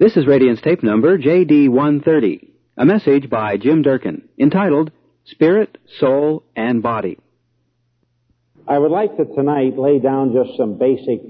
This is Radiance tape number JD130, a message by Jim Durkin entitled Spirit, Soul, and Body. I would like to tonight lay down just some basic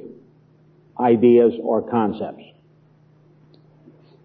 ideas or concepts.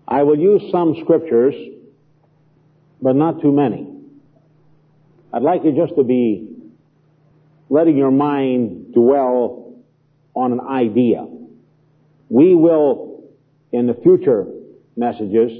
I will use some scriptures, but not too many. I'd like you just to be letting your mind dwell on an idea. We will in the future messages,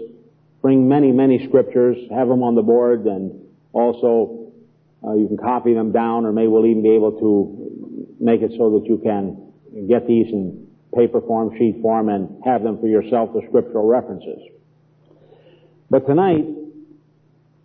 bring many, many scriptures, have them on the board, and also uh, you can copy them down, or maybe we'll even be able to make it so that you can get these in paper form, sheet form, and have them for yourself as scriptural references. But tonight,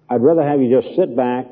I'd rather have you just sit back,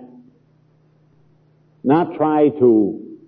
not try to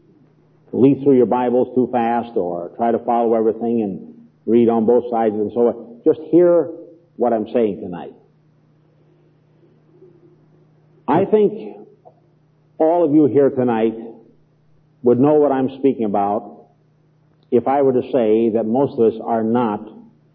leaf through your Bibles too fast or try to follow everything and read on both sides and so on. Just hear what I'm saying tonight. I think all of you here tonight would know what I'm speaking about if I were to say that most of us are not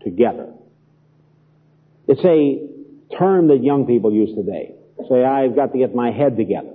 together. It's a term that young people use today. Say, I've got to get my head together.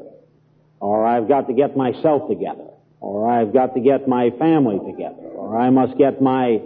Or I've got to get myself together. Or I've got to get my family together. Or I must get my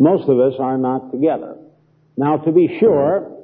most of us are not together. Now, to be sure,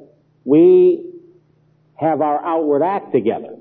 we have our outward act together.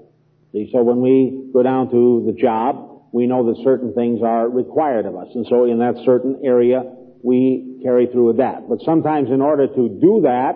See, so when we go down to the job, we know that certain things are required of us. And so in that certain area, we carry through with that. But sometimes in order to do that,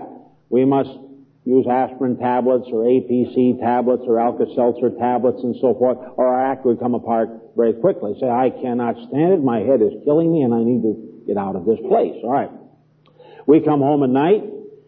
we must use aspirin tablets or APC tablets or Alka-Seltzer tablets and so forth, or our act would come apart very quickly. Say, I cannot stand it, my head is killing me, and I need to get out of this place. All right. We come home at night,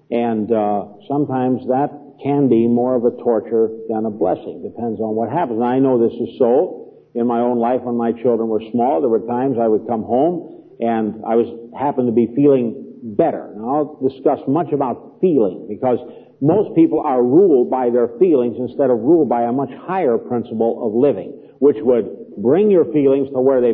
and uh, sometimes that can be more of a torture than a blessing. Depends on what happens. And I know this is so in my own life when my children were small. There were times I would come home and I was happened to be feeling better. Now I'll discuss much about feeling because most people are ruled by their feelings instead of ruled by a much higher principle of living, which would bring your feelings to where they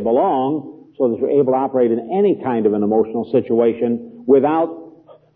belong so that you're able to operate in any kind of an emotional situation without,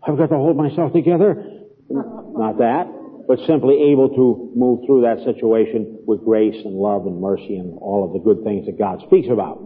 I've got to hold myself together. Not that, but simply able to move through that situation with grace and love and mercy and all of the good things that God speaks about.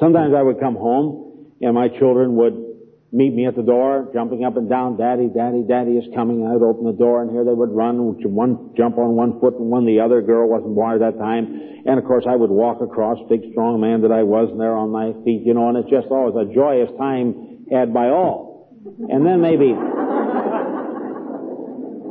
Sometimes I would come home and my children would meet me at the door, jumping up and down, Daddy, Daddy, Daddy is coming. I'd open the door, and here they would run, one jump on one foot and one the other. Girl wasn't at that time. And of course, I would walk across, big strong man that I was, and there on my feet, you know, and it's just oh, always a joyous time had by all. And then maybe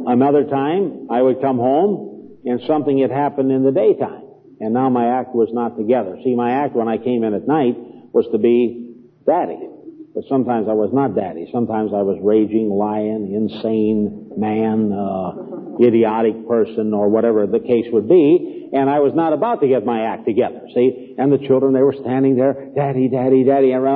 another time, I would come home, and something had happened in the daytime. And now my act was not together. See, my act when I came in at night was to be daddy. But sometimes I was not daddy. Sometimes I was raging lion, insane man, uh, idiotic person, or whatever the case would be. And I was not about to get my act together. See? And the children, they were standing there, daddy, daddy, daddy, and ran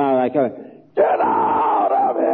out. Of, get out of here!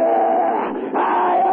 I,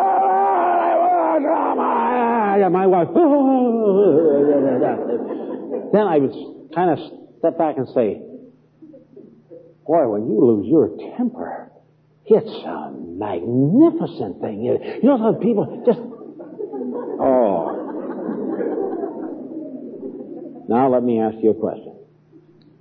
I, I, my wife, then I would kind of step back and say, boy, when you lose your temper, it's a magnificent thing. You know, some people just, oh. Now let me ask you a question.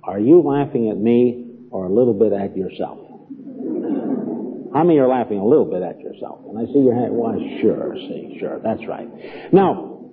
Are you laughing at me or a little bit at yourself? How many are laughing a little bit at yourself? And I see your hand. Why, sure, see, sure, that's right. Now,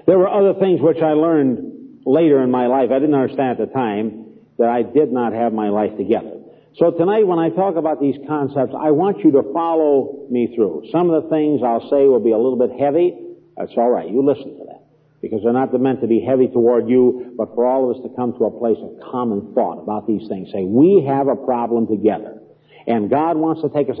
there were other things which I learned later in my life. I didn't understand at the time that I did not have my life together. So tonight when I talk about these concepts, I want you to follow me through. Some of the things I'll say will be a little bit heavy. That's alright. You listen to that. Because they're not meant to be heavy toward you, but for all of us to come to a place of common thought about these things. Say, we have a problem together. And God wants to take us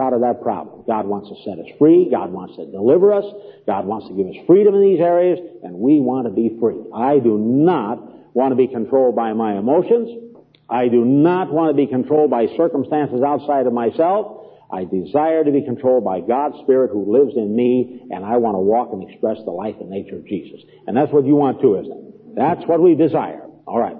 out of that problem. God wants to set us free. God wants to deliver us. God wants to give us freedom in these areas. And we want to be free. I do not want to be controlled by my emotions. I do not want to be controlled by circumstances outside of myself. I desire to be controlled by God's Spirit who lives in me, and I want to walk and express the life and nature of Jesus. And that's what you want too, isn't it? That's what we desire. All right.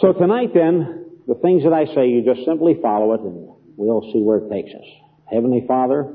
So tonight then, the things that I say, you just simply follow it, and we'll see where it takes us. Heavenly Father,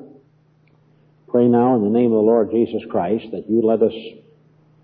pray now in the name of the Lord Jesus Christ that you let us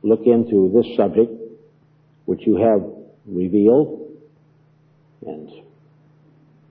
look into this subject which you have revealed and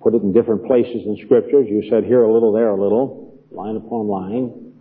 put it in different places in scriptures. You said here a little, there a little, line upon line.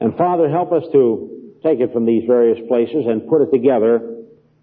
And Father, help us to take it from these various places and put it together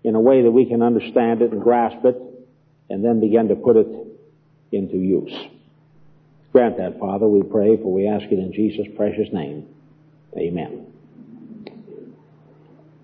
in a way that we can understand it and grasp it and then begin to put it into use. Grant that, Father, we pray, for we ask it in Jesus' precious name. Amen.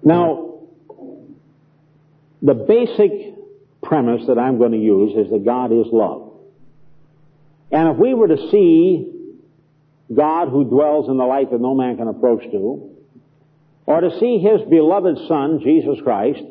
Now, the basic premise that I'm going to use is that God is love. And if we were to see God who dwells in the light that no man can approach to, or to see His beloved Son, Jesus Christ,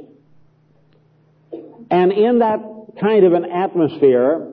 and in that kind of an atmosphere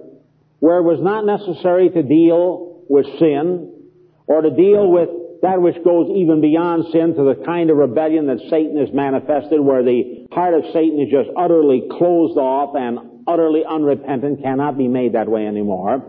where it was not necessary to deal with sin or to deal with that which goes even beyond sin to the kind of rebellion that Satan has manifested where the heart of Satan is just utterly closed off and utterly unrepentant, cannot be made that way anymore.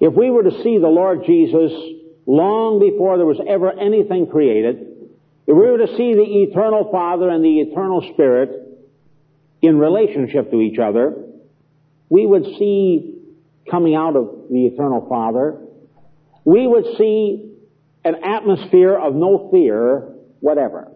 If we were to see the Lord Jesus long before there was ever anything created, if we were to see the eternal Father and the eternal Spirit in relationship to each other, we would see coming out of the eternal Father, we would see an atmosphere of no fear whatever.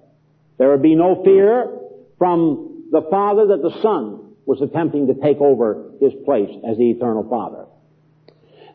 There would be no fear from the Father that the Son was attempting to take over his place as the eternal Father.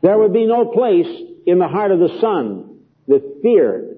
There would be no place in the heart of the Son that feared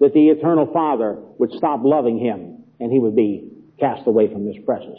that the eternal Father would stop loving him and he would be cast away from his presence.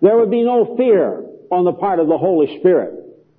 There would be no fear on the part of the Holy Spirit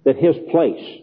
that his place,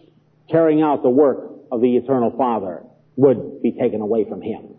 carrying out the work of the eternal Father, would be taken away from him.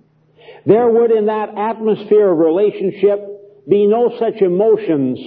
There would in that atmosphere of relationship be no such emotions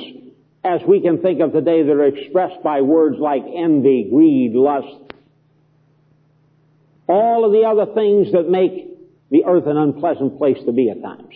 as we can think of today that are expressed by words like envy, greed, lust. All of the other things that make the earth an unpleasant place to be at times.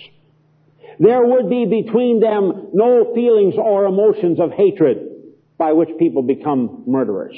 There would be between them no feelings or emotions of hatred by which people become murderers.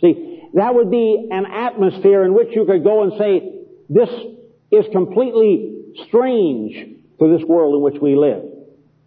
See, that would be an atmosphere in which you could go and say, this is completely strange to this world in which we live.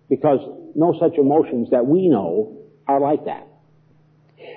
Because no such emotions that we know are like that.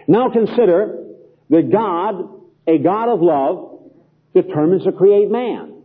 Now consider that God, a God of love, determines to create man.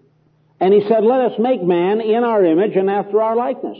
And he said, let us make man in our image and after our likeness.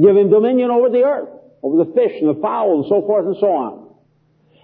Give him dominion over the earth, over the fish and the fowl and so forth and so on.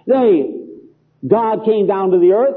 They, God came down to the earth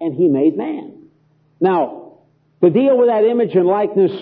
and he made man. Now, to deal with that image and likeness,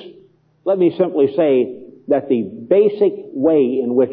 let me simply say that the basic way in which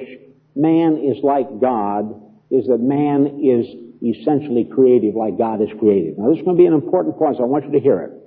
man is like God is that man is essentially creative like God is creative. Now this is going to be an important point, so I want you to hear it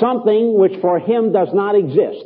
something which for him does not exist.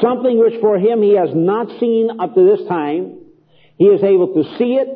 Something which for him he has not seen up to this time. He is able to see it,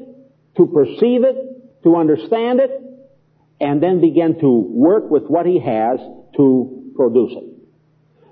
to perceive it, to understand it, and then begin to work with what he has to produce it.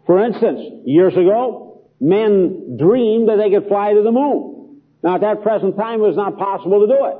For instance, years ago, men dreamed that they could fly to the moon. Now at that present time it was not possible to do it.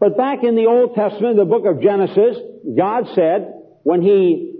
But back in the Old Testament, the book of Genesis, God said, when He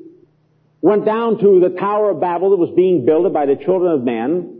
went down to the Tower of Babel that was being built by the children of men.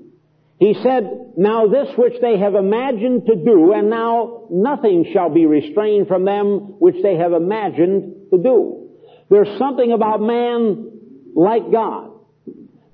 He said, Now this which they have imagined to do, and now nothing shall be restrained from them which they have imagined to do. There's something about man like God.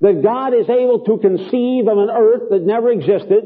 That God is able to conceive of an earth that never existed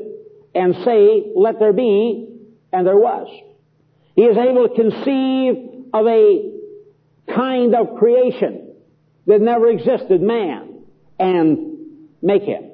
and say, let there be, and there was. He is able to conceive of a kind of creation that never existed, man, and make him.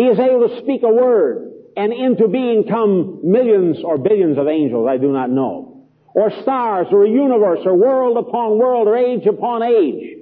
He is able to speak a word and into being come millions or billions of angels, I do not know. Or stars, or a universe, or world upon world, or age upon age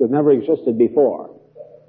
that never existed before.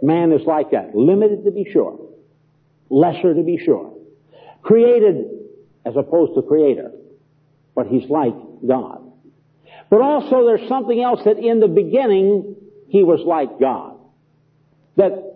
Man is like that. Limited to be sure. Lesser to be sure. Created as opposed to creator. But he's like God. But also there's something else that in the beginning he was like God. That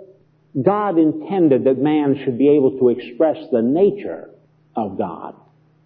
God intended that man should be able to express the nature of God,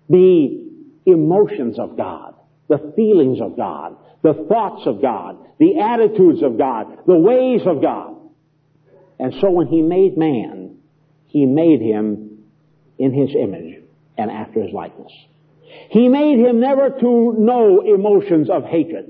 the emotions of God, the feelings of God, the thoughts of God, the attitudes of God, the ways of God. And so when he made man, he made him in his image and after his likeness. He made him never to know emotions of hatred,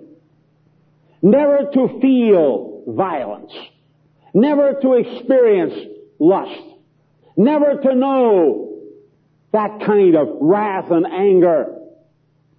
never to feel violence, never to experience lust, never to know that kind of wrath and anger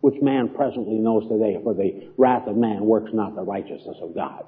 which man presently knows today, for the wrath of man works not the righteousness of God.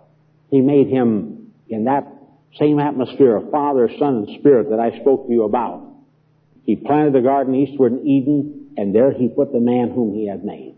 He made him in that same atmosphere of Father, Son, and Spirit that I spoke to you about. He planted the garden eastward in Eden, and there he put the man whom he had made.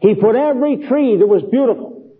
He put every tree that was beautiful.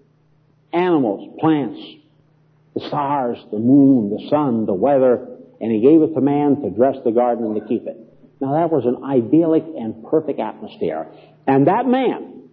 Animals, plants, the stars, the moon, the sun, the weather, and he gave it to man to dress the garden and to keep it. Now that was an idyllic and perfect atmosphere. And that man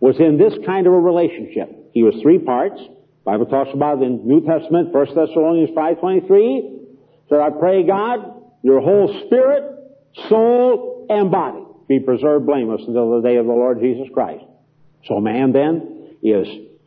was in this kind of a relationship. He was three parts. Bible talks about it in New Testament, 1 Thessalonians 5.23. So I pray God, your whole spirit, soul, and body be preserved blameless until the day of the Lord Jesus Christ. So man then is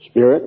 spirit,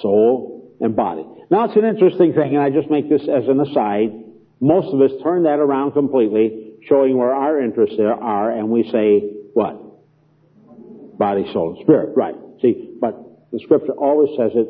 soul, and body. Now it's an interesting thing, and I just make this as an aside. Most of us turn that around completely, showing where our interests are, and we say, what? Body, soul, and spirit. Right. See, but the scripture always says it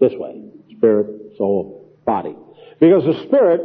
this way. Spirit, soul, body. Because the spirit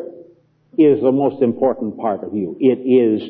is the most important part of you. It is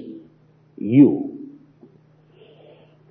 you.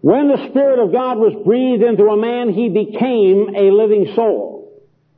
When the Spirit of God was breathed into a man, he became a living soul.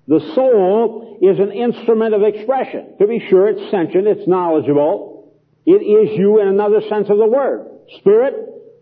The soul is an instrument of expression. To be sure, it's sentient, it's knowledgeable. It is you in another sense of the word. Spirit,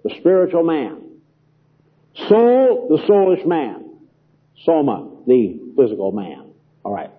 the spiritual man. Soul, the soulish man. Soma, the physical man. Alright.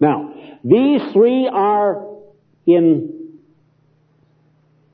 Now, these three are in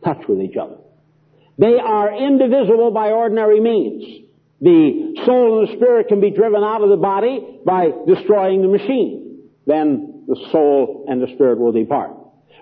touch with each other. They are indivisible by ordinary means. The soul and the spirit can be driven out of the body by destroying the machine. Then the soul and the spirit will depart.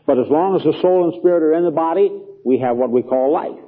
But as long as the soul and spirit are in the body, we have what we call life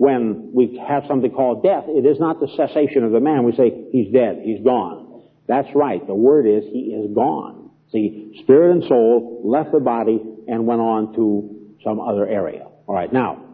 when we have something called death, it is not the cessation of the man. We say, he's dead, he's gone. That's right. The word is, he is gone. See, spirit and soul left the body and went on to some other area. Alright, now,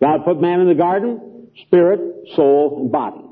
God put man in the garden, spirit, soul, and body.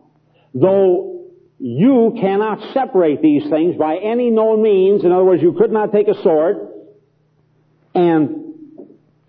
Though you cannot separate these things by any known means, in other words, you could not take a sword and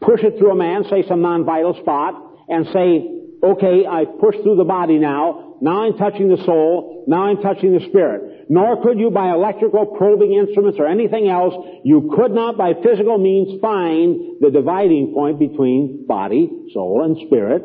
push it through a man, say some non-vital spot, and say, okay, I've pushed through the body now, now I'm touching the soul, now I'm touching the spirit. Nor could you by electrical probing instruments or anything else, you could not by physical means find the dividing point between body, soul, and spirit,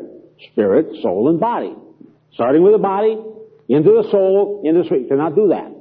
spirit, soul, and body. Starting with the body, into the soul, into the spirit. You cannot do that.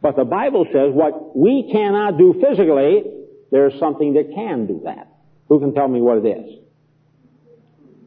But the Bible says what we cannot do physically, there's something that can do that. Who can tell me what it is?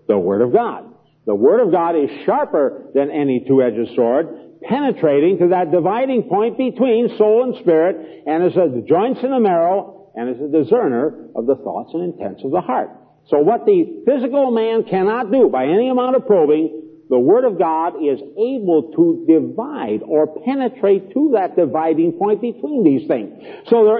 The Word of God. The Word of God is sharper than any two-edged sword, penetrating to that dividing point between soul and spirit, and is a joints in the marrow, and is a discerner of the thoughts and intents of the heart. So what the physical man cannot do by any amount of probing, the Word of God is able to divide or penetrate to that dividing point between these things. So there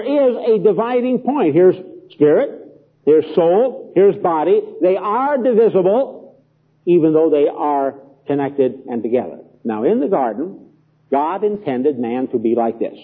is a dividing point. Here's spirit, Here's soul, here's body. They are divisible, even though they are connected and together. Now in the garden, God intended man to be like this.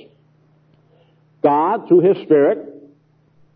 God, through His Spirit,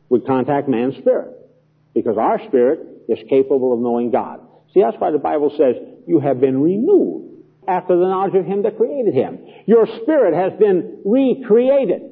would contact man's spirit. Because our spirit is capable of knowing God. See, that's why the Bible says, you have been renewed after the knowledge of Him that created Him. Your spirit has been recreated.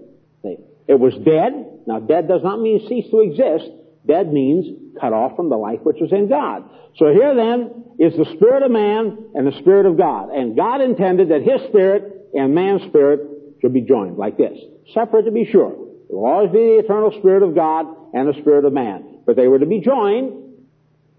It was dead. Now, dead does not mean cease to exist. Dead means cut off from the life which is in God. So here then is the spirit of man and the spirit of God. And God intended that his spirit and man's spirit should be joined like this. Separate to be sure. There will always be the eternal spirit of God and the spirit of man. But they were to be joined,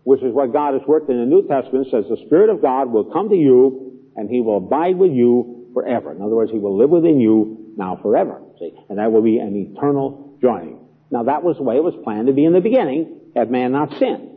which is what God has worked in the New Testament, says the spirit of God will come to you and he will abide with you forever. In other words, he will live within you now forever. See? And that will be an eternal joining. Now that was the way it was planned to be in the beginning, had man not sinned.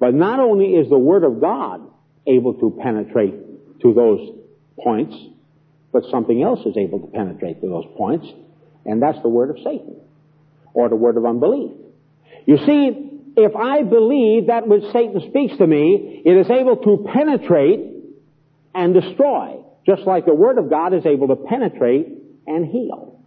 But not only is the Word of God able to penetrate to those points, but something else is able to penetrate to those points, and that's the word of Satan, or the word of unbelief. You see, if I believe that which Satan speaks to me, it is able to penetrate and destroy, just like the Word of God is able to penetrate and heal.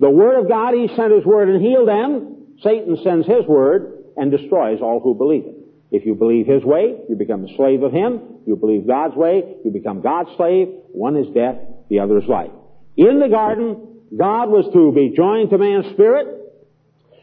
The Word of God, He sent His Word and healed them. Satan sends His Word and destroys all who believe it. If you believe His way, you become a slave of Him. You believe God's way, you become God's slave. One is death, the other is life. In the garden, God was to be joined to man's spirit.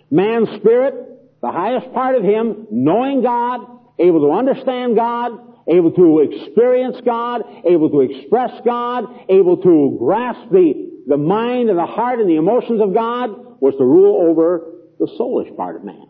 Man's spirit the highest part of him, knowing God, able to understand God, able to experience God, able to express God, able to grasp the, the mind and the heart and the emotions of God, was to rule over the soulish part of man.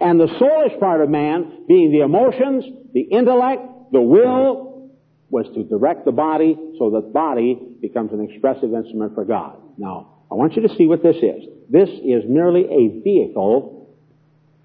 And the soulish part of man, being the emotions, the intellect, the will, was to direct the body so that body becomes an expressive instrument for God. Now, I want you to see what this is. This is merely a vehicle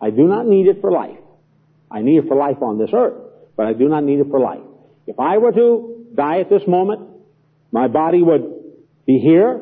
I do not need it for life. I need it for life on this earth, but I do not need it for life. If I were to die at this moment, my body would be here,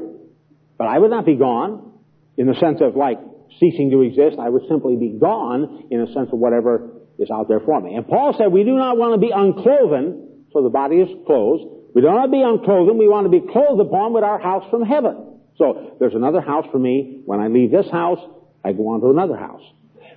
but I would not be gone in the sense of like ceasing to exist. I would simply be gone in the sense of whatever is out there for me. And Paul said we do not want to be uncloven, so the body is closed. We don't want to be unclothed. We want to be clothed upon with our house from heaven. So there's another house for me. When I leave this house, I go on to another house.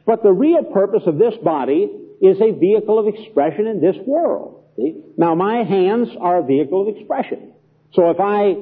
But the real purpose of this body is a vehicle of expression in this world. See? Now my hands are a vehicle of expression. So if I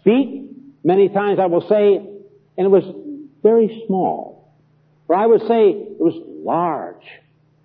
speak, many times I will say, and it was very small. Or I would say it was large.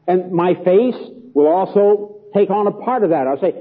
And my face will also take on a part of that. I'll say,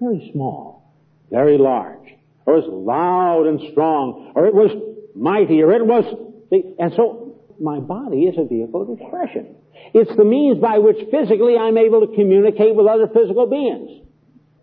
very small, very large. Or it was loud and strong. Or it was mighty. Or it was, and so my body is a vehicle of expression. It's the means by which physically I'm able to communicate with other physical beings.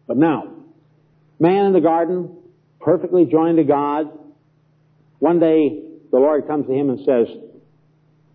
But now, man in the garden, perfectly joined to God, one day the Lord comes to him and says,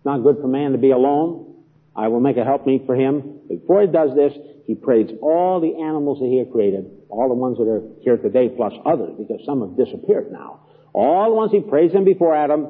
not good for man to be alone. I will make a helpmeet for him. Before he does this, he prays all the animals that he had created, all the ones that are here today plus others, because some have disappeared now. All the ones he prays them before Adam,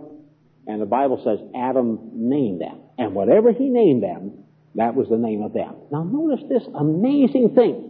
and the Bible says Adam named them. And whatever he named them, that was the name of them. Now notice this amazing thing.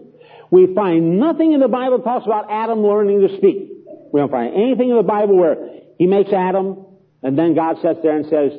We find nothing in the Bible that talks about Adam learning to speak. We don't find anything in the Bible where he makes Adam and then God sits there and says,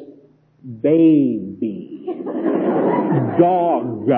baby, dog.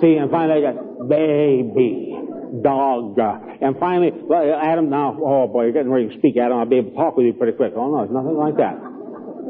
See, and finally baby, dog. And finally, well, Adam, now, oh boy, you're getting ready to speak, Adam. I'll be able to talk with you pretty quick. Oh no, it's nothing like that.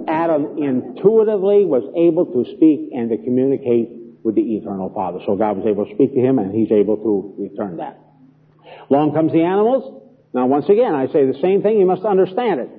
Adam intuitively was able to speak and to communicate with the eternal Father. So God was able to speak to him and he's able to return that. Along comes the animals. Now once again, I say the same thing, you must understand it.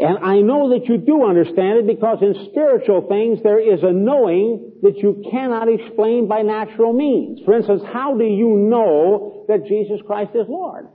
And I know that you do understand it because in spiritual things there is a knowing that you cannot explain by natural means. For instance, how do you know that Jesus Christ is Lord?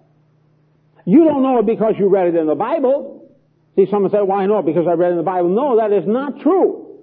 You don't know it because you read it in the Bible. See, someone said, know it because I read in the Bible. No, that is not true.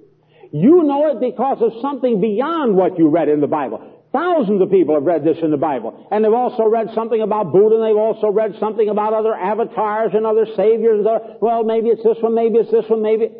You know it because of something beyond what you read in the Bible. Thousands of people have read this in the Bible. And they've also read something about Buddha, and they've also read something about other avatars and other saviors. Well, maybe it's this one, maybe it's this one, maybe.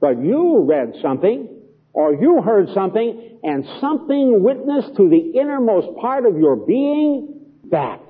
But you read something, or you heard something, and something witnessed to the innermost part of your being that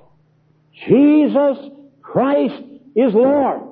Jesus Christ is Lord.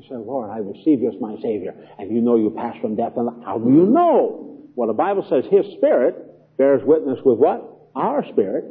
You say, Lord, I receive you as my Savior. And you know you pass from death and. How do you know? Well, the Bible says His Spirit bears witness with what? Our Spirit,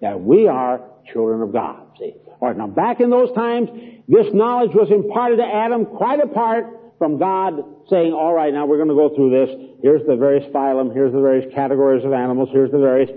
that we are children of God. See? Alright, now back in those times, this knowledge was imparted to Adam quite apart from God saying, alright, now we're going to go through this. Here's the various phylum, here's the various categories of animals, here's the various...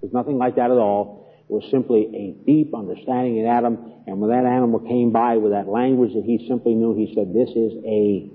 There's nothing like that at all was simply a deep understanding in Adam. And when that animal came by with that language that he simply knew, he said, "This is a,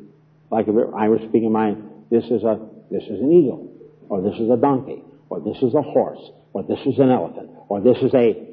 like I was speaking mine. This is a, this is an eagle, or this is a donkey, or this is a horse, or this is an elephant, or this is a."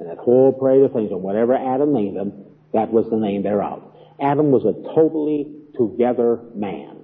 And that whole parade of things, and whatever Adam named them, that was the name thereof. Adam was a totally together man.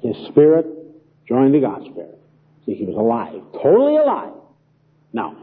His spirit joined to God's spirit. See, he was alive, totally alive. Now,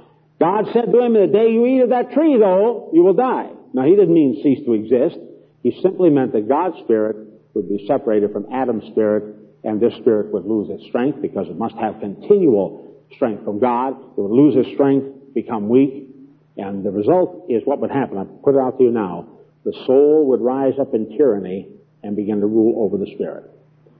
God said to him, the day you eat of that tree, though, you will die. Now, he didn't mean cease to exist. He simply meant that God's spirit would be separated from Adam's spirit, and this spirit would lose its strength because it must have continual strength from God. It would lose its strength, become weak, and the result is what would happen. I put it out to you now. The soul would rise up in tyranny and begin to rule over the spirit.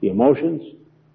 The emotions,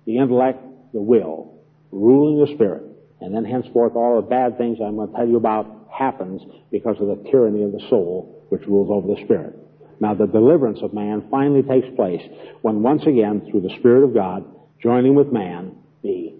the intellect, the will, ruling the spirit. And then henceforth all the bad things I'm going to tell you about happens because of the tyranny of the soul which rules over the spirit. Now the deliverance of man finally takes place when once again, through the Spirit of God, joining with man, the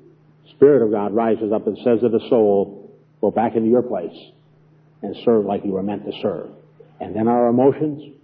Spirit of God rises up and says to the soul, go back into your place and serve like you were meant to serve. And then our emotions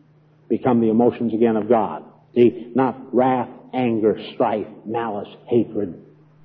become the emotions again of God. See, not wrath, anger, strife, malice, hatred,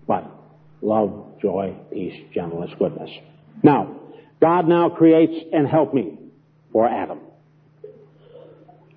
but love, joy, peace, gentleness, goodness. Now, God now creates an helpmeet for Adam.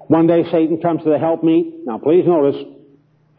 One day Satan comes to the help helpmeet. Now please notice,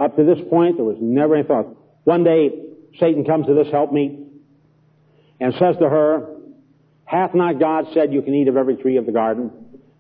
up to this point there was never any thought. One day Satan comes to this help helpmeet and says to her, Hath not God said you can eat of every tree of the garden?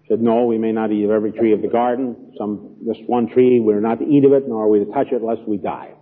Said, No, we may not eat of every tree of the garden. Some, this one tree, we're not to eat of it, nor are we to touch it lest we die.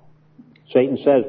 Satan says,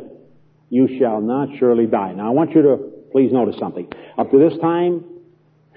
You shall not surely die. Now I want you to please notice something. Up to this time,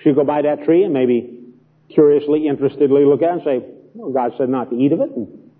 she'd go by that tree and maybe curiously, interestedly look at it and say, well, God said not to eat of it. And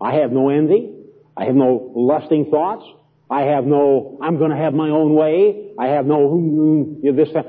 I have no envy. I have no lusting thoughts. I have no, I'm going to have my own way. I have no, mm, mm, this, that.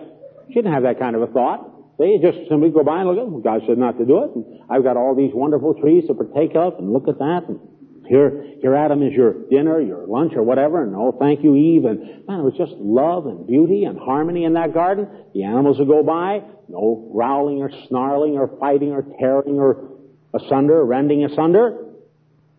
She didn't have that kind of a thought. They just simply go by and look at it. God said not to do it. And I've got all these wonderful trees to partake of and look at that. And here, here Adam is your dinner, your lunch or whatever. And oh, thank you Eve. And man, it was just love and beauty and harmony in that garden. The animals would go by. No growling or snarling or fighting or tearing or asunder, rending asunder.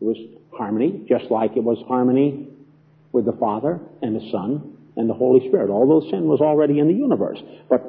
It was harmony, just like it was harmony with the Father and the Son and the Holy Spirit. Although sin was already in the universe, but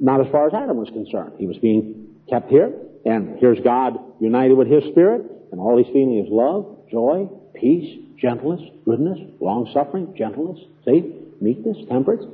not as far as Adam was concerned. He was being kept here, and here's God united with His Spirit, and all He's feeling is love, joy, peace, gentleness, goodness, long-suffering, gentleness, see, meekness, temperance,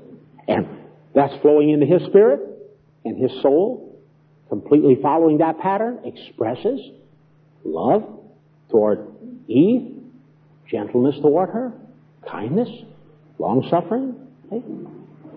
and that's flowing into His Spirit, and His soul, completely following that pattern, expresses love toward Eve, gentleness toward her, kindness, long suffering.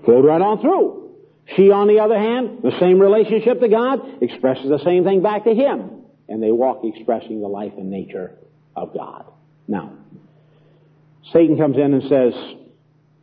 Flowed right on through. She, on the other hand, the same relationship to God, expresses the same thing back to Him. And they walk expressing the life and nature of God. Now, Satan comes in and says,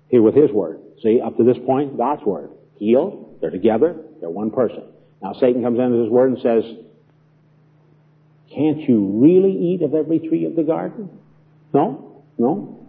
here with his word. See, up to this point, God's word. Heal, they're together, they're one person. Now Satan comes in with his word and says, can't you really eat of every tree of the garden? No, no.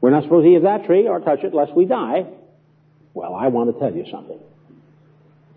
We're not supposed to eat of that tree or touch it lest we die. Well, I want to tell you something.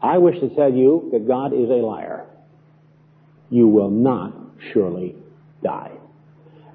I wish to tell you that God is a liar. You will not surely die.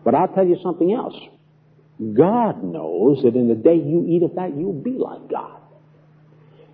But I'll tell you something else. God knows that in the day you eat of that, you'll be like God.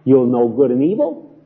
You'll know good and evil.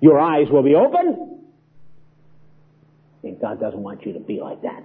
Your eyes will be open. And God doesn't want you to be like that.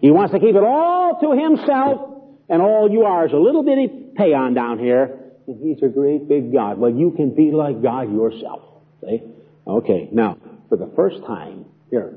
He wants to keep it all to himself and all you are is a little bitty peon down here, and he's a great big God. Well, you can be like God yourself. See? Okay, now, for the first time, here,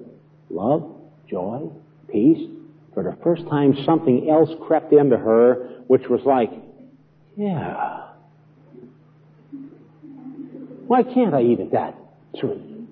love, joy, peace, for the first time something else crept into her, which was like, yeah, why can't I eat of that tree?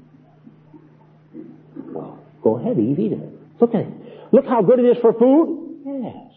Well, go ahead, Eve, eat it. Look at it. Look how good it is for food. Yes.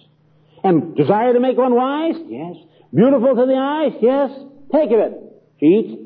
And desire to make one wise? Yes. Beautiful to the eyes? Yes. Take of it. She eats.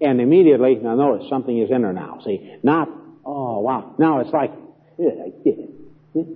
And immediately, now notice, something is in her now. See, not, oh wow. Now it's like, yeah, I did it.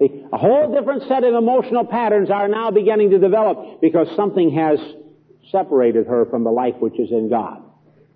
See, a whole different set of emotional patterns are now beginning to develop because something has separated her from the life which is in God.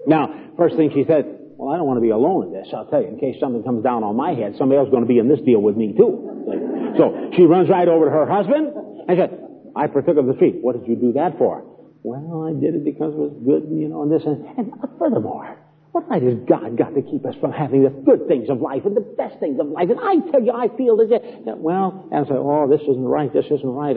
Now, first thing she said, well, I don't want to be alone in this. I'll tell you, in case something comes down on my head, somebody else is going to be in this deal with me too. So she runs right over to her husband and said, I partook of the tree. What did you do that for? Well, I did it because it was good, you know, and this and, and furthermore, what right has God got to keep us from having the good things of life and the best things of life? And I tell you, I feel that, well, and I say, oh, this isn't right, this isn't right,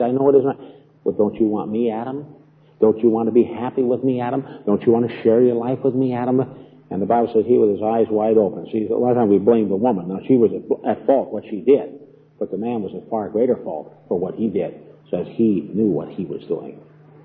I know it isn't right. Well, don't you want me, Adam? Don't you want to be happy with me, Adam? Don't you want to share your life with me, Adam? And the Bible says he with his eyes wide open. See, a lot of times we blame the woman. Now, she was at fault what she did, but the man was at far greater fault for what he did. Says he knew what he was doing.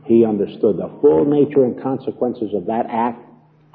He understood the full nature and consequences of that act,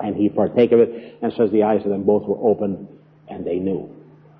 and he partake of it, and says the eyes of them both were open, and they knew.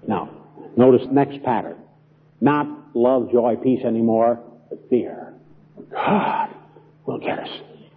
Now, notice next pattern. Not love, joy, peace anymore, but fear. God will get us.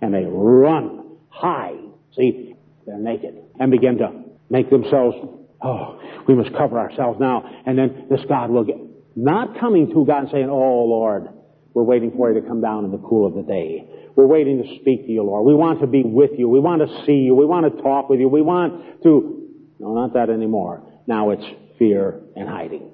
And they run, hide. See, they're naked and begin to make themselves, oh, we must cover ourselves now. And then this God will get, not coming to God and saying, oh Lord, we're waiting for you to come down in the cool of the day. We're waiting to speak to you, Lord. We want to be with you. We want to see you. We want to talk with you. We want to, no, not that anymore. Now it's fear and hiding.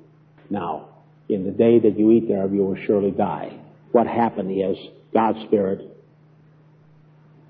Now, in the day that you eat thereof, you will surely die. What happened is God's Spirit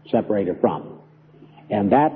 separated from. And that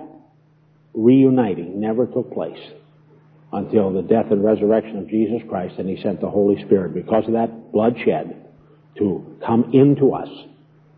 reuniting never took place until the death and resurrection of Jesus Christ, and He sent the Holy Spirit because of that bloodshed to come into us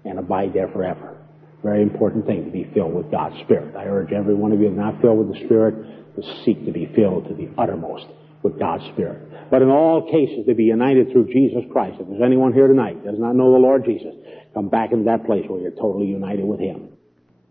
and abide there forever. Very important thing to be filled with God's Spirit. I urge every one of you not filled with the Spirit to seek to be filled to the uttermost with God's Spirit. But in all cases, to be united through Jesus Christ. If there's anyone here tonight does not know the Lord Jesus, come back into that place where you're totally united with Him.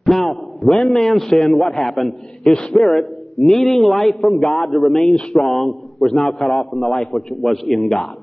Now, when man sinned, what happened? His spirit, needing life from God to remain strong, was now cut off from the life which was in God.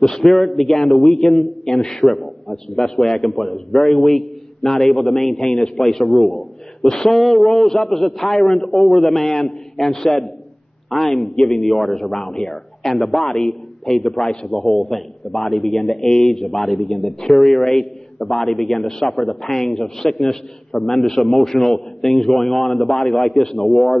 The spirit began to weaken and shrivel. That's the best way I can put it. It's very weak, not able to maintain his place of rule. The soul rose up as a tyrant over the man and said, I'm giving the orders around here. And the body paid the price of the whole thing. The body began to age, the body began to deteriorate, the body began to suffer the pangs of sickness, tremendous emotional things going on in the body like this, and the war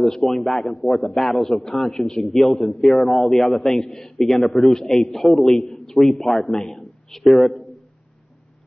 that's going back and forth, the battles of conscience and guilt and fear and all the other things began to produce a totally three-part man. Spirit,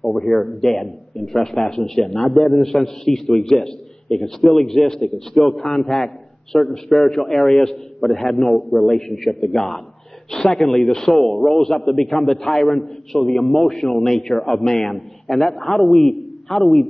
over here, dead in trespass and sin. Not dead in the sense ceased to exist. It can still exist, it can still contact certain spiritual areas, but it had no relationship to God. Secondly, the soul rose up to become the tyrant, so the emotional nature of man. And that, how do we, how do we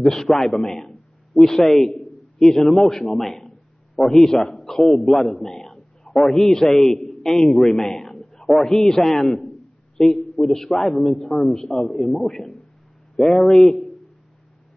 describe a man? We say he's an emotional man, or he's a cold-blooded man, or he's a angry man, or he's an, see, we describe him in terms of emotion. Very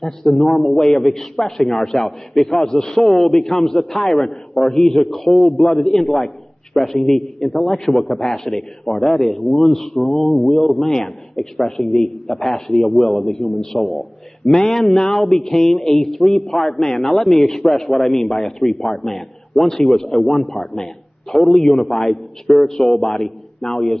that's the normal way of expressing ourselves because the soul becomes the tyrant or he's a cold-blooded intellect expressing the intellectual capacity or that is one strong-willed man expressing the capacity of will of the human soul. Man now became a three-part man. Now let me express what I mean by a three-part man. Once he was a one-part man, totally unified, spirit, soul, body. Now he is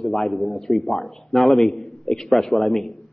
divided into three parts. Now let me express what I mean.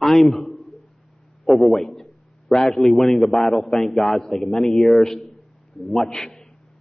I'm overweight. Gradually winning the battle, thank God. It's taken many years, much,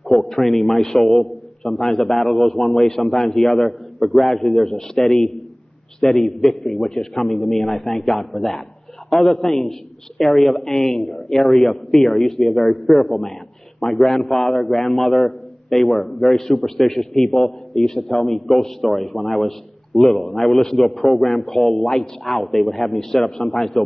quote, training my soul. Sometimes the battle goes one way, sometimes the other, but gradually there's a steady, steady victory which is coming to me, and I thank God for that. Other things, area of anger, area of fear. I used to be a very fearful man. My grandfather, grandmother, they were very superstitious people. They used to tell me ghost stories when I was little. And I would listen to a program called Lights Out. They would have me sit up sometimes till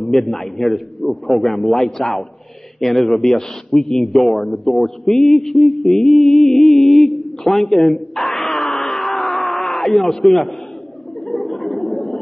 midnight and hear this program, Lights Out. And it would be a squeaking door, and the door would squeak, squeak, squeak, clank, and ah, you know, scream out.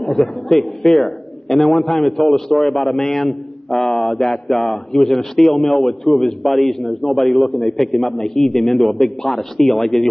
I said, see, fear. And then one time it told a story about a man uh, that uh, he was in a steel mill with two of his buddies, and there was nobody looking. They picked him up and they heaved him into a big pot of steel like this.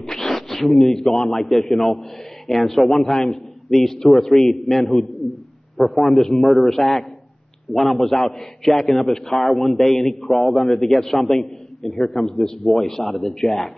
And he's gone like this, you know. And so one time these two or three men who performed this murderous act. One of them was out jacking up his car one day and he crawled under to get something and here comes this voice out of the jack.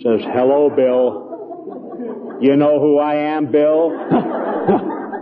Says, hello, Bill. You know who I am, Bill?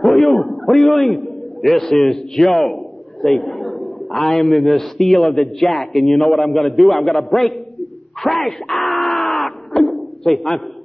who are you? What are you doing? This is Joe. See, I'm in the steel of the jack and you know what I'm going to do? I'm going to break, crash, ah! See, I'm,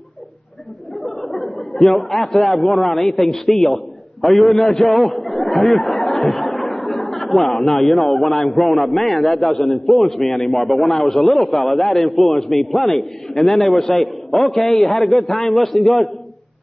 you know, after that, I'm going around anything steel. Are you in there, Joe? Are you? well, now, you know, when I'm grown up man, that doesn't influence me anymore. But when I was a little fella, that influenced me plenty. And then they would say, okay, you had a good time listening to it?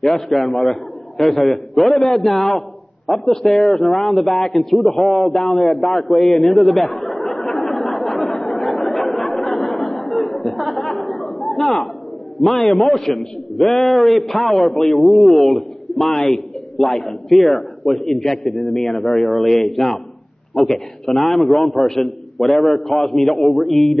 Yes, grandmother. Yes, Go to bed now. up the stairs and around the back and through the hall down there a dark way and into the bed. now, my emotions very powerfully ruled my life and fear was injected into me at a very early age. Now, okay, so now I'm a grown person. Whatever caused me to overeat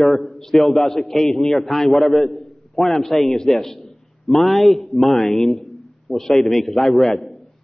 or still does occasionally or times, whatever. The point I'm saying is this. My mind will say to me, because I've read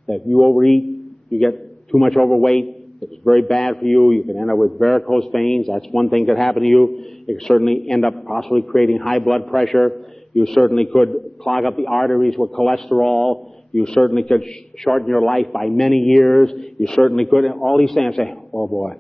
that if you overeat, you get too much overweight, it's very bad for you. You can end up with varicose veins. That's one thing that happen to you. You can certainly end up possibly creating high blood pressure. You certainly could clog up the arteries with cholesterol. You certainly could sh- shorten your life by many years. You certainly could. All these things. Say, oh boy,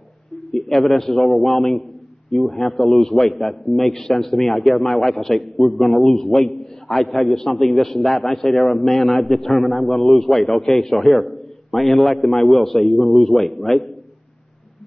the evidence is overwhelming. You have to lose weight. That makes sense to me. I give my wife. I say, we're going to lose weight. I tell you something, this and that. And I say to her, man, I've determined I'm going to lose weight. Okay, so here, my intellect and my will say you're going to lose weight, right?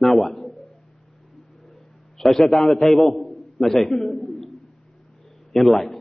Now what? So I sit down at the table and I say, intellect.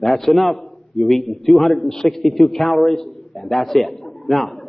That's enough. You've eaten 262 calories and that's it. Now,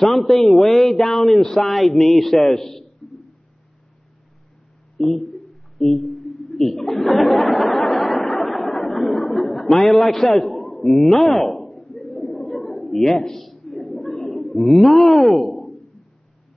something way down inside me says, eat, eat, eat. My intellect says, no. Yes. No.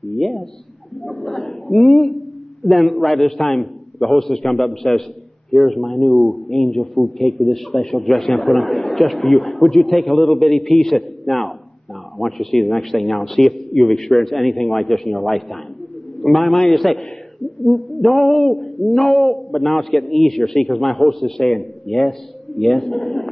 Yes. Mm. Then right this time, the hostess comes up and says, here's my new angel food cake with this special dressing I put on just for you. Would you take a little bitty piece of, now, now, I want you to see the next thing now and see if you've experienced anything like this in your lifetime. My mind is saying, no, no, but now it's getting easier, see, because my host is saying, yes, yes,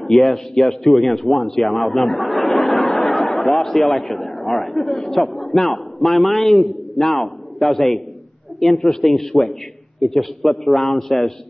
yes, yes, two against one. See, I'm outnumbered. Lost the election there. All right. So now, my mind now does a interesting switch. It just flips around and says,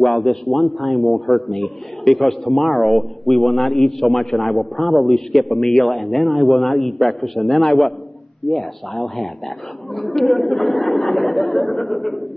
well, this one time won't hurt me because tomorrow we will not eat so much and I will probably skip a meal and then I will not eat breakfast and then I will. Yes, I'll have that.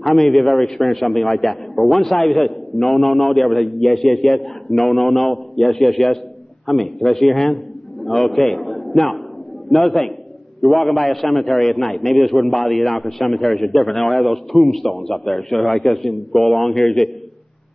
How many of you have ever experienced something like that? Where one side says, no, no, no. The other says, yes, yes, yes. No, no, no. Yes, yes, yes. How many? Can I see your hand? Okay. Now, another thing. You're walking by a cemetery at night. Maybe this wouldn't bother you now because cemeteries are different. They don't have those tombstones up there. So I guess you go along here, you say,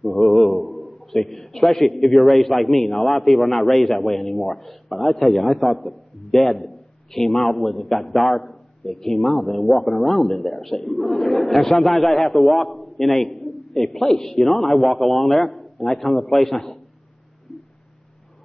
oh, see, especially if you're raised like me. Now, a lot of people are not raised that way anymore. But I tell you, I thought the dead came out when it got dark. They came out. They're walking around in there, see. And sometimes I'd have to walk in a, a place, you know, and I walk along there, and I come to the place, and I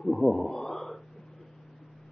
oh.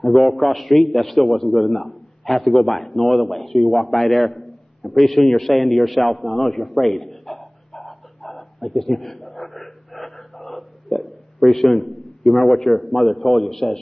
I go across the street, that still wasn't good enough. Have to go by it, no other way. So you walk by there, and pretty soon you're saying to yourself, now notice you're afraid. Like this, you pretty soon, you remember what your mother told you, says,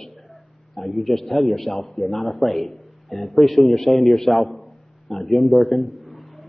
now you just tell yourself you're not afraid. And pretty soon you're saying to yourself, now Jim Durkin,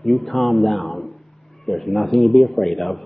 you calm down. There's nothing to be afraid of.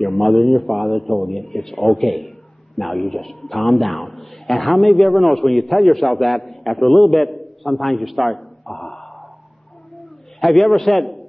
Your mother and your father told you it's okay. Now you just calm down. And how many of you ever noticed when you tell yourself that, after a little bit, sometimes you start, ah. Have you ever said,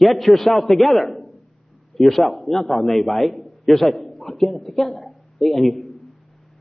get yourself together? To yourself. You're not talking to anybody. You're saying, oh, get it together. See? And you,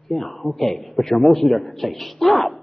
yeah, okay. But your emotions are say, stop.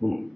Hmm.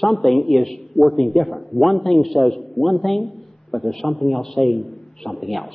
Something is working different. One thing says one thing, but there's something else saying something else.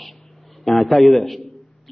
And I tell you this,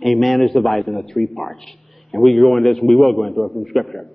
a man is divided into three parts. And we go into this, and we will go into it from Scripture.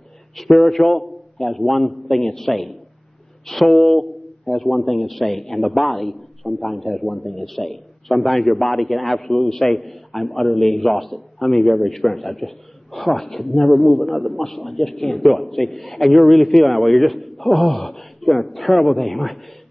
Spiritual has one thing it's saying. Soul has one thing it's saying. And the body sometimes has one thing it's saying. Sometimes your body can absolutely say, I'm utterly exhausted. How many of you ever experienced that? Just, oh, I could never move another muscle. I just can't do it. See? And you're really feeling that way. You're just, oh, it's been a terrible day.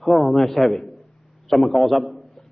Oh, that's heavy. Someone calls up,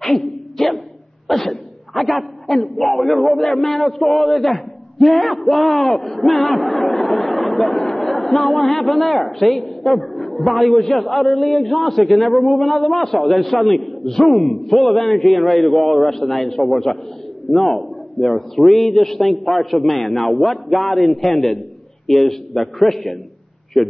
hey, Jim, listen, I got, and, whoa, we're gonna go over there, man, let's go over there. Yeah, wow, man. I, now what happened there? See? Their body was just utterly exhausted, could never move another muscle. Then suddenly, zoom, full of energy and ready to go all the rest of the night and so forth and so on. No. There are three distinct parts of man. Now what God intended is the Christian should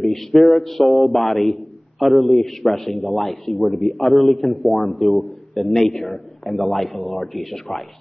be spirit, soul, body, utterly expressing the life. See, we're to be utterly conformed to the nature and the life of the Lord Jesus Christ.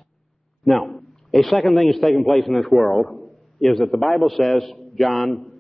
Now, a second thing that's taking place in this world is that the Bible says, John,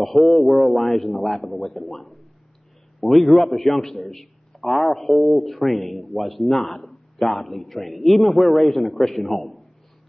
The whole world lies in the lap of the wicked one. When we grew up as youngsters, our whole training was not godly training. Even if we were raised in a Christian home.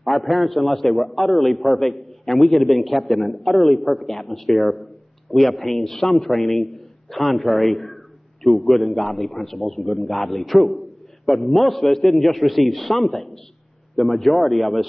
Our parents, unless they were utterly perfect, and we could have been kept in an utterly perfect atmosphere, we obtained some training contrary to good and godly principles and good and godly truth. But most of us didn't just receive some things. The majority of us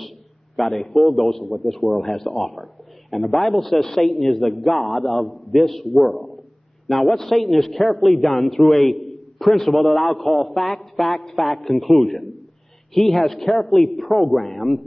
got a full dose of what this world has to offer. And the Bible says Satan is the God of this world. Now what Satan has carefully done through a principle that I'll call fact, fact, fact conclusion, he has carefully programmed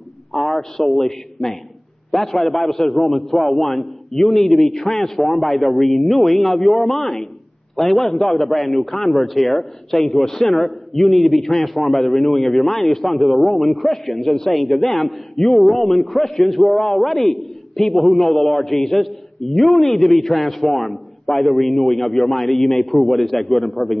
our soulish man. That's why the Bible says, Romans 12.1, you need to be transformed by the renewing of your mind. Well, he wasn't talking to brand new converts here, saying to a sinner, you need to be transformed by the renewing of your mind. He was talking to the Roman Christians and saying to them, you Roman Christians who are already people who know the Lord Jesus, you need to be transformed by the renewing of your mind that you may prove what is that good and perfect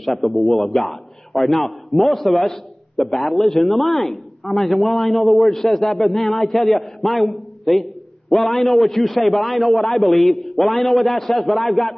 acceptable will of God. Alright, now, most of us, the battle is in the mind. Our mind saying, well, I know the word says that, but man, I tell you, my, see, well, I know what you say, but I know what I believe. Well, I know what that says, but I've got,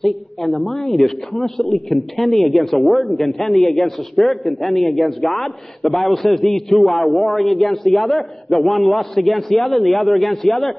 see, and the mind is constantly contending against the Word and contending against the Spirit, contending against God. The Bible says these two are warring against the other. The one lusts against the other and the other against the other.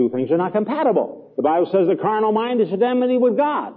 Two things are not compatible. The Bible says the carnal mind is at enmity with God.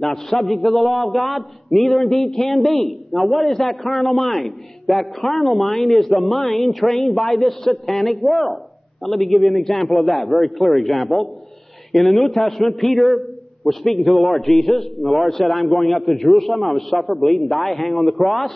Not subject to the law of God, neither indeed can be. Now what is that carnal mind? That carnal mind is the mind trained by this satanic world. Now let me give you an example of that, very clear example. In the New Testament, Peter was speaking to the Lord Jesus, and the Lord said, I'm going up to Jerusalem, I will suffer, bleed, and die, hang on the cross.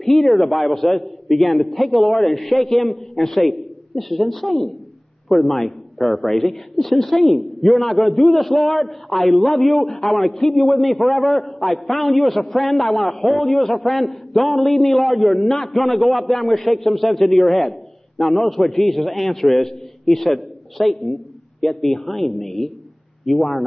Peter, the Bible says, began to take the Lord and shake him and say, this is insane. Put my paraphrasing. Is insane. You're not going to do this, Lord. I love you. I want to keep you with me forever. I found you as a friend. I want to hold you as a friend. Don't leave me, Lord. You're not going to go up there. I'm going to shake some sense into your head. Now notice what Jesus' answer is. He said, Satan, get behind me. You are an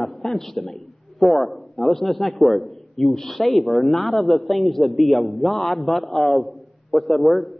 offense to me. For, now listen to this next word. You savor not of the things that be of God, but of, what's that word?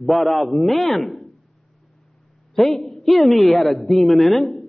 But of men. See? He didn't mean he had a demon in him.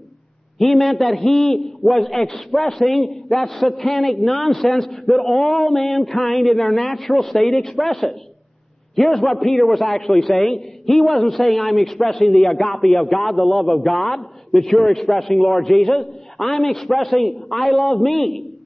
He meant that he was expressing that satanic nonsense that all mankind in their natural state expresses. Here's what Peter was actually saying. He wasn't saying, I'm expressing the agape of God, the love of God, that you're expressing, Lord Jesus. I'm expressing, I love me.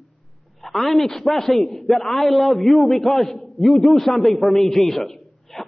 I'm expressing that I love you because you do something for me, Jesus.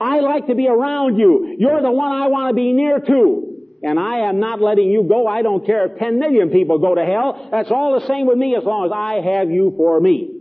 I like to be around you. You're the one I want to be near to. And I am not letting you go. I don't care if 10 million people go to hell. That's all the same with me as long as I have you for me.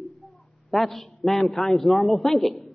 That's mankind's normal thinking.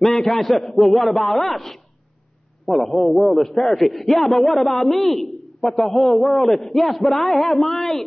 Mankind said, well, what about us? Well, the whole world is perishing. Yeah, but what about me? But the whole world is, yes, but I have my,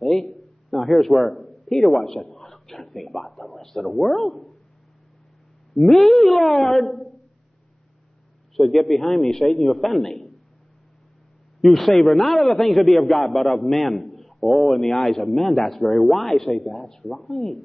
see? Now here's where Peter was said, I don't care anything about the rest of the world. Me, Lord! Said, get behind me, Satan, you offend me. You savor not of the things that be of God, but of men. Oh, in the eyes of men, that's very wise. Say, that's right.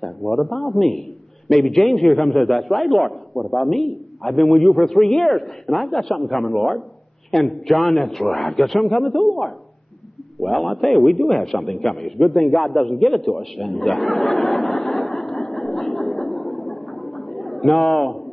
That, what about me? Maybe James here comes and says, that's right, Lord. What about me? I've been with you for three years, and I've got something coming, Lord. And John, that's right, I've got something coming too, Lord. Well, I'll tell you, we do have something coming. It's a good thing God doesn't give it to us. And uh, No.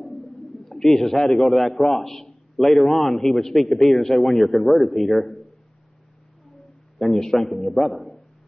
Jesus had to go to that cross. Later on, he would speak to Peter and say, when you're converted, Peter, then you strengthen your brother.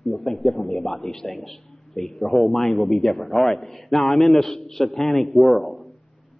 You'll think differently about these things. See, your whole mind will be different. All right. Now I'm in this satanic world.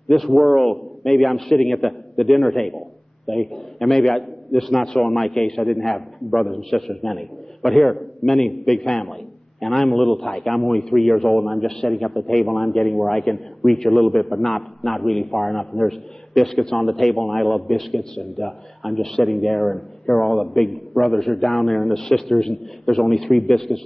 This world, maybe I'm sitting at the, the dinner table. See? And maybe I, this is not so in my case. I didn't have brothers and sisters many. But here, many big family. And I'm a little tyke. I'm only three years old and I'm just setting up the table and I'm getting where I can reach a little bit, but not, not really far enough. And there's biscuits on the table and I love biscuits and, uh, I'm just sitting there and here all the big brothers are down there and the sisters and there's only three biscuits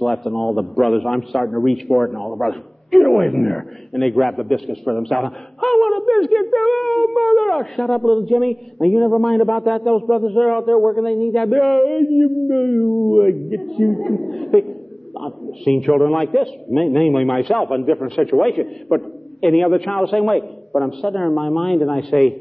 left and all the brothers, I'm starting to reach for it and all the brothers, get away from there. And they grab the biscuits for themselves. I want a biscuit. Oh, mother. Oh, shut up, little Jimmy. Now you never mind about that. Those brothers are out there working. They need that. Oh, you, get you. I've seen children like this, namely myself, in different situations. But any other child the same way. But I'm sitting there in my mind and I say,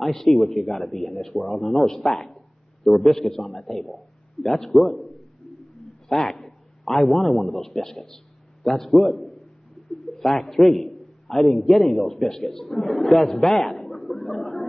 I see what you got to be in this world. And I know it's fact. There were biscuits on that table. That's good. Fact, I wanted one of those biscuits. That's good. Fact three, I didn't get any of those biscuits. That's bad.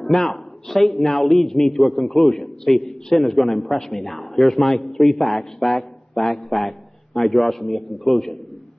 Now, Satan now leads me to a conclusion. See, sin is going to impress me now. Here's my three facts. Fact, fact, fact. He draws from me a conclusion.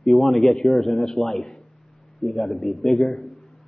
If you want to get yours in this life, you got to be bigger,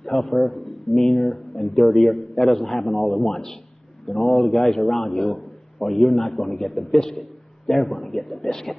tougher, meaner, and dirtier. That doesn't happen all at once. And all the guys around you, or you're not going to get the biscuit. They're going to get the biscuit.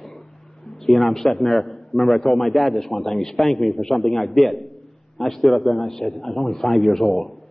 See, and I'm sitting there. Remember, I told my dad this one time. He spanked me for something I did. I stood up there and I said, I was only five years old.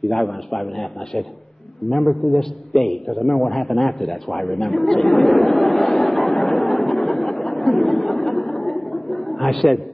He died when I was five and a half. And I said, remember to this day, because I remember what happened after. That's why I remember. I said,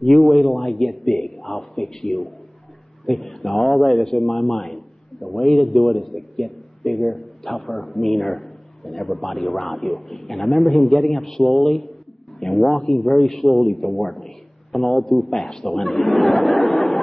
you wait till I get big. I'll fix you. Now, all that is in my mind. The way to do it is to get bigger, tougher, meaner than everybody around you. And I remember him getting up slowly and walking very slowly toward me. And all too fast, though, anyway.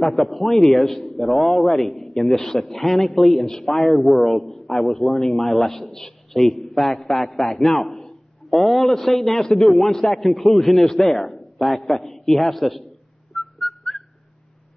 But the point is that already in this satanically inspired world, I was learning my lessons. See, fact, fact, fact. Now, all that Satan has to do once that conclusion is there, fact, fact, he has to,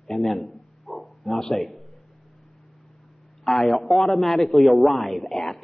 and then, and I'll say, I automatically arrive at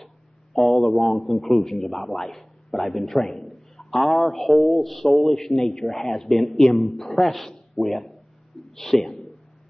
all the wrong conclusions about life, but I've been trained. Our whole soulish nature has been impressed with sin.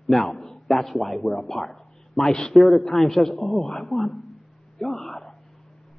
Now, that's why we're apart. My spirit at times says, Oh, I want God.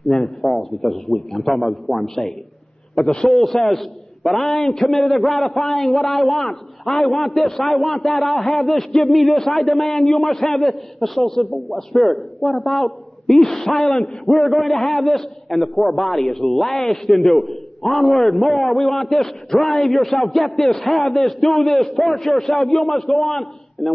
And then it falls because it's weak. I'm talking about before I'm saved. But the soul says, but I am committed to gratifying what I want. I want this, I want that, I'll have this, give me this, I demand, you must have this. The soul says, but Spirit, what about? Be silent, we're going to have this. And the poor body is lashed into, onward, more, we want this, drive yourself, get this, have this, do this, force yourself, you must go on. And then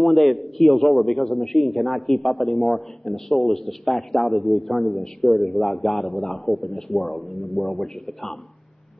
one day it keels over because the machine cannot keep up anymore and the soul is dispatched out into eternity and the spirit is without God and without hope in this world, in the world which is to come.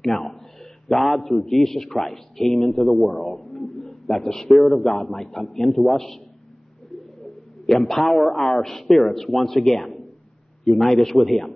Now, God, through Jesus Christ, came into the world that the Spirit of God might come into us, empower our spirits once again, unite us with Him,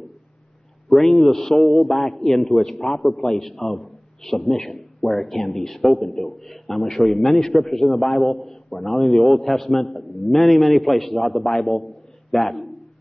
bring the soul back into its proper place of submission where it can be spoken to. I'm going to show you many scriptures in the Bible, where not only the Old Testament, but many, many places throughout the Bible, that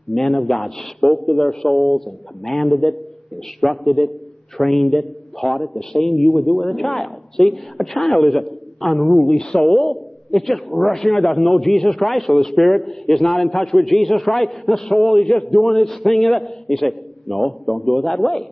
men of God spoke to their souls and commanded it, instructed it, trained it, taught it the same you would do with a child. See, a child is an unruly soul. It's just rushing. It doesn't know Jesus Christ, so the spirit is not in touch with Jesus Christ. The soul is just doing its thing. In it. You say, no, don't do it that way.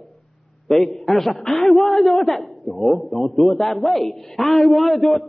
See? And it's like, I want to do it that. No, don't do it that way. I want to do it.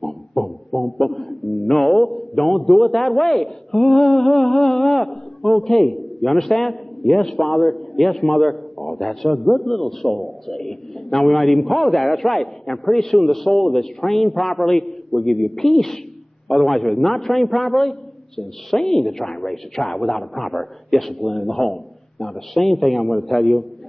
Boom, boom, boom, boom. No, don't do it that way. okay, you understand? Yes, Father. Yes, Mother. Oh, that's a good little soul, see? Now we might even call it that, that's right. And pretty soon the soul, if it's trained properly, will give you peace. Otherwise, if it's not trained properly, it's insane to try and raise a child without a proper discipline in the home. Now the same thing I'm going to tell you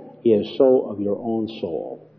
is so of your own soul.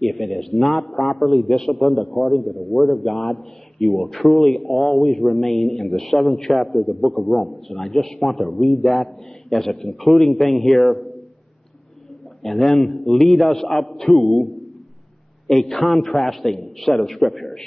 If it is not properly disciplined according to the Word of God, you will truly always remain in the seventh chapter of the book of Romans. And I just want to read that as a concluding thing here and then lead us up to a contrasting set of scriptures.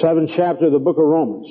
Seventh chapter of the book of Romans.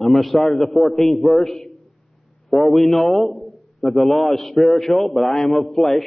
I'm going to start at the 14th verse. For we know that the law is spiritual, but I am of flesh,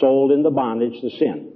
sold into bondage to sin.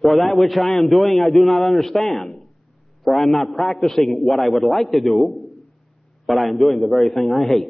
For that which I am doing I do not understand. For I am not practicing what I would like to do, but I am doing the very thing I hate.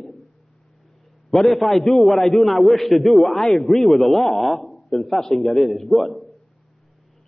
But if I do what I do not wish to do, I agree with the law, confessing that it is good.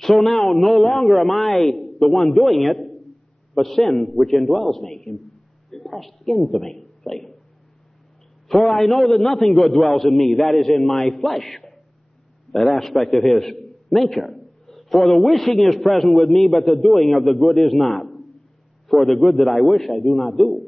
So now, no longer am I the one doing it, but sin which indwells me, impressed into me. See? For I know that nothing good dwells in me, that is in my flesh, that aspect of his nature. For the wishing is present with me, but the doing of the good is not. For the good that I wish I do not do,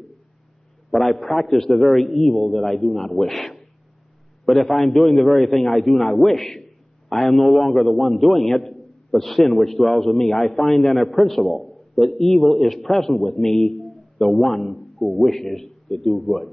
but I practice the very evil that I do not wish. But if I am doing the very thing I do not wish, I am no longer the one doing it, but sin which dwells in me. I find then a principle that evil is present with me, the one who wishes to do good.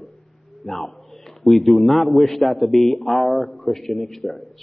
Now, we do not wish that to be our Christian experience.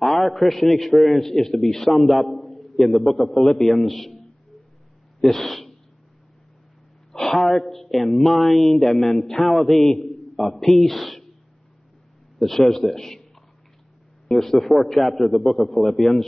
Our Christian experience is to be summed up in the book of Philippians. This heart and mind and mentality of peace that says this. Is the fourth chapter of the book of Philippians,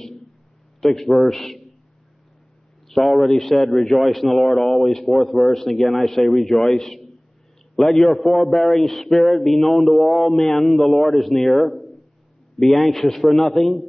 sixth verse. It's already said, rejoice in the Lord always, fourth verse, and again I say rejoice. Let your forbearing spirit be known to all men, the Lord is near. Be anxious for nothing,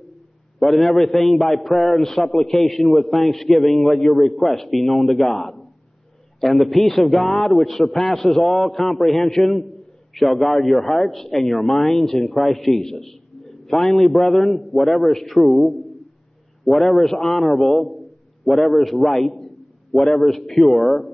but in everything by prayer and supplication with thanksgiving let your requests be known to God. And the peace of God, which surpasses all comprehension, shall guard your hearts and your minds in Christ Jesus. Finally, brethren, whatever is true, whatever is honorable, whatever is right, whatever is pure,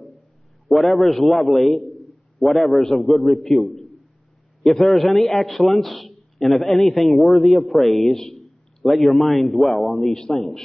whatever is lovely, whatever is of good repute. If there is any excellence, and if anything worthy of praise, let your mind dwell on these things.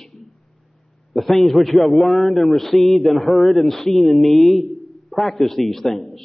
The things which you have learned and received and heard and seen in me, practice these things,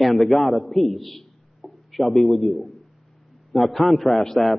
and the God of peace shall be with you. Now contrast that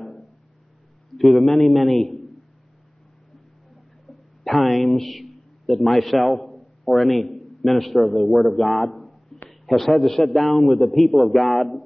to the many, many times that myself or any minister of the Word of God has had to sit down with the people of God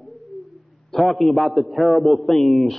talking about the terrible things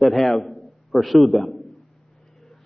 that have pursued them,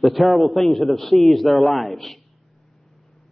the terrible things that have seized their lives,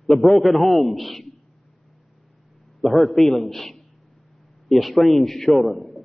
the broken homes, the hurt feelings, the estranged children,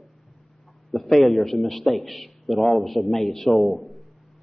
the failures and mistakes that all of us have made so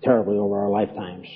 terribly over our lifetimes.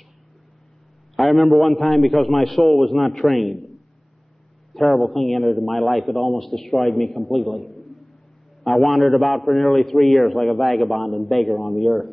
I remember one time because my soul was not trained, terrible thing entered my life that almost destroyed me completely. I wandered about for nearly three years like a vagabond and beggar on the earth.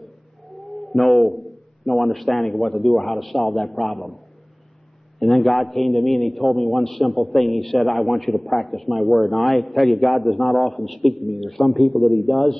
No, no understanding of what to do or how to solve that problem. And then God came to me and He told me one simple thing. He said, I want you to practice my word. Now I tell you, God does not often speak to me. There's some people that He does,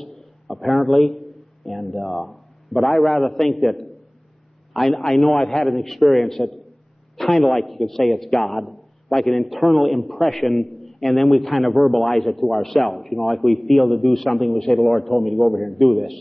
apparently, and, uh, but I rather think that I, I know I've had an experience that kind of like you could say it's God, like an internal impression, and then we kind of verbalize it to ourselves. You know, like we feel to do something, we say, the Lord told me to go over here and do this.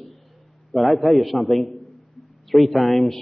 But I tell you something, three times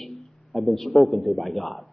I've been spoken to by God.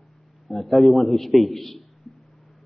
And I tell you when He speaks,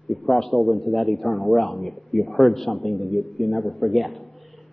you've crossed over into that eternal realm. You've, you've heard something that you, you never forget.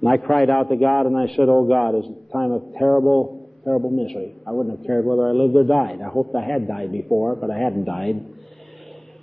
And I cried out to God and I said, Oh God, it's a time of terrible, terrible misery. I wouldn't have cared whether I lived or died. I hoped I had died before, but I hadn't died.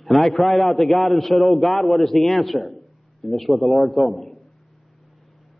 And I cried out to God and said, Oh God, what is the answer? And this is what the Lord told me.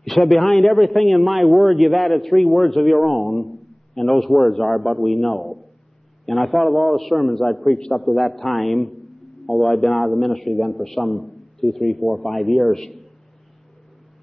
He said, behind everything in my word, you've added three words of your own, and those words are, but we know. And I thought of all the sermons I'd preached up to that time, although I'd been out of the ministry then for some two, three, four, five years.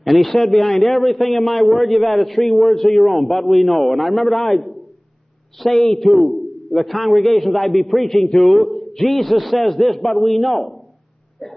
And he said, behind everything in my word, you've added three words of your own, but we know. And I remember I'd say to the congregations I'd be preaching to, Jesus says this, but we know.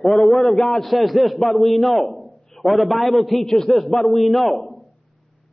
Or the Word of God says this, but we know. Or the Bible teaches this, but we know.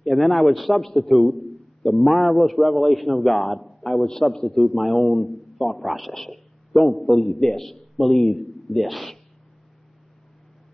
And then I would substitute the marvelous revelation of God, I would substitute my own thought processes. Don't believe this, believe this.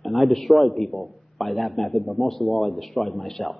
And I destroyed people by that method, but most of all, I destroyed myself.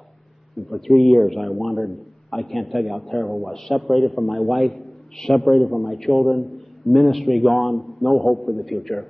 And for three years, I wandered, I can't tell you how terrible it was. Separated from my wife, separated from my children, ministry gone, no hope for the future.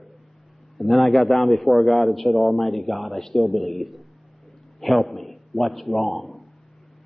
And then I got down before God and said, Almighty God, I still believe. Help me. What's wrong?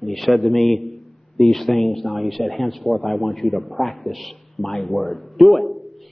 And He said to me these things. Now He said, henceforth I want you to practice my word. Do it.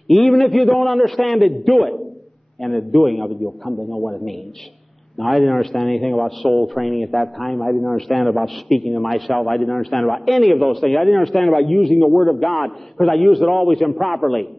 Even if you don't understand it, do it. And the doing of it, you'll come to know what it means. Now, I didn't understand anything about soul training at that time. I didn't understand about speaking to myself. I didn't understand about any of those things. I didn't understand about using the Word of God because I used it always improperly.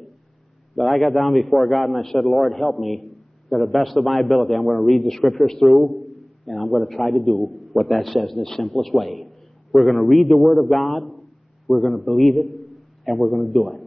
But I got down before God and I said, Lord, help me to the best of my ability. I'm going to read the Scriptures through and I'm going to try to do what that says in the simplest way. We're going to read the Word of God, we're going to believe it, and we're going to do it.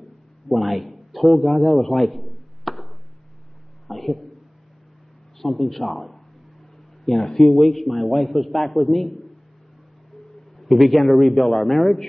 When I told God that, it was like I hit something solid. In a few weeks, my wife was back with me. We began to rebuild our marriage.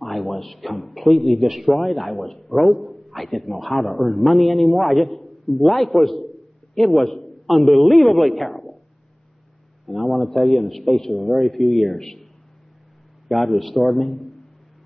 I was completely destroyed. I was broke. I didn't know how to earn money anymore. I just, life was, it was unbelievably terrible. And I want to tell you, in the space of a very few years, God restored me,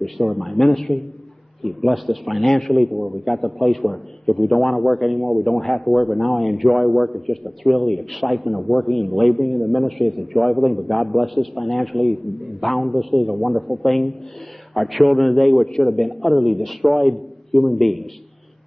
restored my ministry. He blessed us financially to where we got a place where if we don't want to work anymore, we don't have to work. But now I enjoy work. It's just a thrill, the excitement of working and laboring in the ministry. It's a joyful thing. But God bless us financially, boundlessly. It's a wonderful thing. Our children today, which should have been utterly destroyed human beings,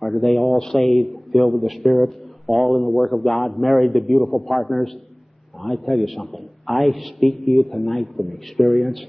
are today all saved, filled with the Spirit, all in the work of God, married to beautiful partners. I tell you something. I speak to you tonight from experience.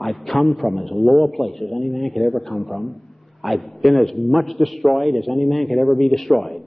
I've come from as low a place as any man could ever come from. I've been as much destroyed as any man could ever be destroyed.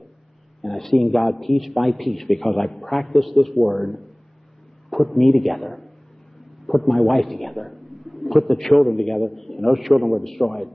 And I've seen God piece by piece because I practiced this word, put me together, put my wife together, put the children together, and those children were destroyed.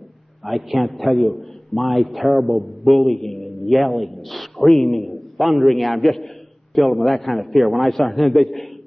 I can't tell you my terrible bullying and yelling and screaming and thundering. I'm just filled with that kind of fear. When I saw them, they,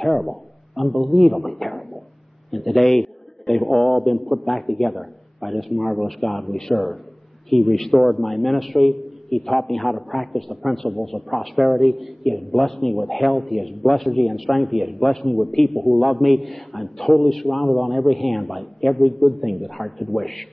terrible, unbelievably terrible. And today, they've all been put back together by this marvelous God we serve. He restored my ministry. He taught me how to practice the principles of prosperity. He has blessed me with health. He has blessed me and strength. He has blessed me with people who love me. I'm totally surrounded on every hand by every good thing that heart could wish.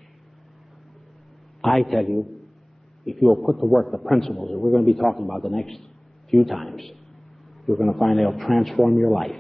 I tell you, if you'll put to work the principles that we're going to be talking about the next few times, you're going to find they'll transform your life.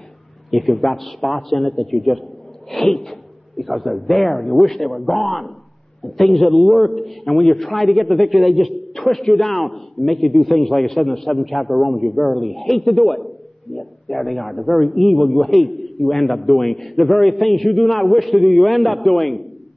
If you've got spots in it that you just hate because they're there and you wish they were gone, and things that lurk, and when you try to get the victory, they just twist you down and make you do things like I said in the seventh chapter of Romans, you verily hate to do it. Yet there they are. The very evil you hate, you end up doing. The very things you do not wish to do, you end up doing.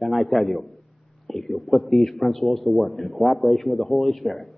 Then I tell you, if you put these principles to work in cooperation with the Holy Spirit,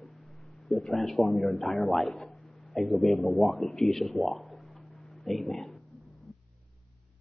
you'll transform your entire life and you'll be able to walk as Jesus walked. Amen.